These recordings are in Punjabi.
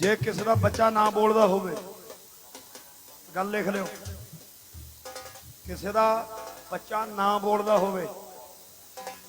ਜੇ ਕਿਸੇ ਦਾ ਬੱਚਾ ਨਾ ਬੋਲਦਾ ਹੋਵੇ, ਗੱਲ ਲਿਖ ਲਿਓ। ਕਿਸੇ ਦਾ ਬੱਚਾ ਨਾ ਬੋਲਦਾ ਹੋਵੇ,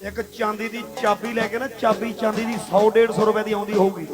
ਇੱਕ ਚਾਂਦੀ ਦੀ ਚਾਬੀ ਲੈ ਕੇ ਨਾ, ਚਾਬੀ ਚਾਂਦੀ ਦੀ 100 150 ਰੁਪਏ ਦੀ ਆਉਂਦੀ ਹੋਊਗੀ।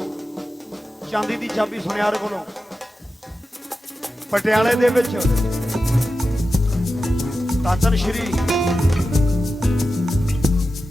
ਚਾਂਦੀ ਦੀ ਚਾਬੀ ਸੁਨਿਆਰ ਕੋਲੋਂ? ਪਟਿਆਲੇ ਦੇ ਵਿੱਚ ਤਾਤਨ ਸ਼੍ਰੀ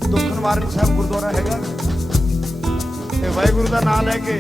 ਦੁੱਖ ਸਾਹਿਬ ਗੁਰਦੁਆਰਾ ਹੈਗਾ। ਤੇ ਵਾਹਿਗੁਰੂ ਦਾ ਨਾਮ ਲੈ ਕੇ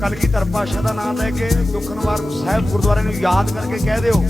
ਕਲਗੀਧਰ ਪਾਸ਼ਾ ਦਾ ਨਾਮ ਲੈ ਕੇ ਦੁੱਖ ਨਿਵਾਰਨ ਸਾਹਿਬ ਗੁਰਦੁਆਰੇ ਨੂੰ ਯਾਦ ਕਰਕੇ ਕਹਿ ਦਿਓ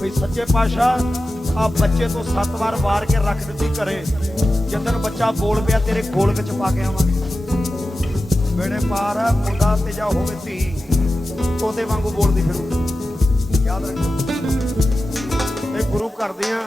ਵੀ ਸੱਚੇ ਪਾਤਸ਼ਾਹ ਆ ਬੱਚੇ ਤੋਂ ਸੱਤ ਵਾਰ ਵਾਰ ਕੇ ਰੱਖ ਦਿੱਤੀ ਘਰੇ। ਜਦੋਂ ਬੱਚਾ ਬੋਲ ਪਿਆ, ਤੇਰੇ ਗੋਲ ਵਿੱਚ ਪਾ ਕੇ ਆਵਾਂਗੇ। ਵੇੜੇ ਪਾਰ ਆ ਮੁੰਡਾ ਤੇਜਾ ਹੋਵੇ ਧੀ, ਤੋਤੇ ਵਾਂਗੂ ਬੋਲਦੀ ਫਿਰੂ। ਯਾਦ ਰੱਖੋ। ਇਹ ਗੁਰੂ ਘਰ ਦੀਆਂ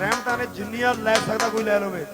ਰਹਿਮਤਾਂ ਨੇ ਜਿੰਨੀਆਂ ਲੈ ਸਕਦਾ ਕੋਈ ਲੈ ਲਵੇ।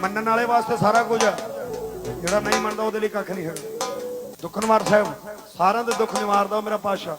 ਮੰਨਣ ਵਾਲੇ ਵਾਸਤੇ ਸਾਰਾ ਕੁਝ ਆ। ਜਿਹੜਾ ਨਹੀਂ ਮੰਨਦਾ, ਉਹਦੇ ਲਈ ਕੱਖ ਨਹੀਂ ਹੈਗਾ। ਦੁੱਖ ਨਿਵਾਰ ਸਾਹਿਬ ਸਾਰਿਆਂ ਦੇ ਦੁੱਖ ਨਿਵਾਰਦਾ ਉਹ ਮੇਰਾ ਪਾਤਸ਼ਾਹ।